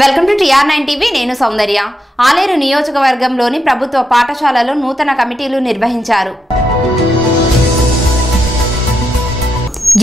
Welcome to TR nine TV నేను సౌందర్య. ఆలేరు నియోజకవర్గంలోని ప్రభుత్వ పాఠశాలలో నూతన కమిటీలు నిర్వహించారు.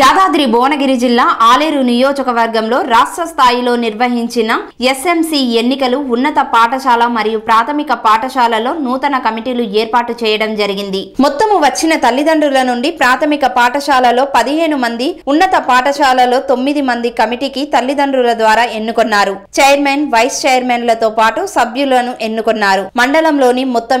యాదాద్రి భువనగిరి జిల్లా ఆలేరు నియోజకవర్గంలో రాష్ట్ర స్థాయిలో నిర్వహించిన ఎస్ఎంసి ఎన్నికలు ఉన్నత పాఠశాల మరియు ప్రాథమిక పాఠశాలలో నూతన కమిటీలు ఏర్పాటు చేయడం జరిగింది. మొత్తము వచ్చిన తల్లిదండ్రుల నుండి ప్రాథమిక పాఠశాలలో పదిహేను మంది ఉన్నత పాఠశాలలో తొమ్మిది మంది కమిటీకి తల్లిదండ్రుల ద్వారా ఎన్నుకొన్నారు. చైర్మన్ వైస్ చైర్మన్లతో పాటు సభ్యులను ఎన్నుకున్నారు. మండలంలోని మొత్తం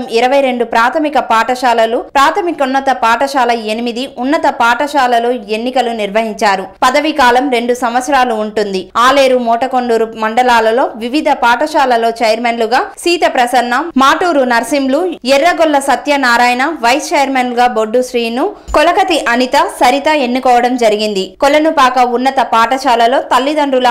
ఇరవై రెండు ప్రాథమిక పాఠశాలలు ప్రాథమికోన్నత పాఠశాల ఎనిమిది ఉన్నత పాఠశాలలో ఎన్నికలు నిర్వహించారు. పదవి కాలం రెండు సంవత్సరాలు ఉంటుంది. ఆలేరు మోటకొండూరు మండలాలలో వివిధ పాఠశాలలో చైర్మన్లుగా సీత ప్రసన్న మాటూరు నర్సింలు ఎర్రగొల్ల సత్యనారాయణ వైస్ చైర్మన్గా బొడ్డు శ్రీను కొలకతి అనిత సరిత ఎన్నుకోవడం జరిగింది. కొలనుపాక ఉన్నత పాఠశాలలో తల్లిదండ్రుల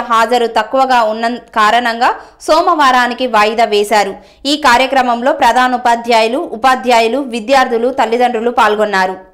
హాజరు తక్కువగా ఉన్న కారణంగా సోమవారానికి వాయిదా వేశారు. ఈ కార్యక్రమంలో ప్రధానోపాధ్యాయులు ఉపాధ్యాయులు విద్యార్థులు తల్లిదండ్రులు పాల్గొన్నారు.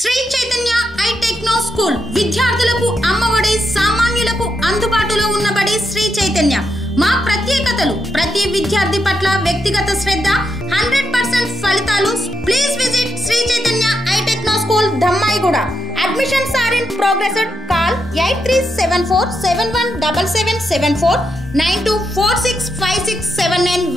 Sri Chaitanya I techno school విద్యార్థులకు అమ్మఒడి సామాన్యులకు అందుబాటులో ఉన్నబడి శ్రీ చైతన్య. మా ప్రత్యేకతలు ప్రతి విద్యార్థి పట్ల వ్యక్తిగత శ్రద్ధ హండ్రెడ్ పర్సెంట్ ఫలితాలు please visit Sri Chaitanya I techno school Dammaiguda. Admissions are in progress call eight three seven four seven one double seven seven four nine two four six five six seven nine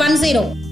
one zero.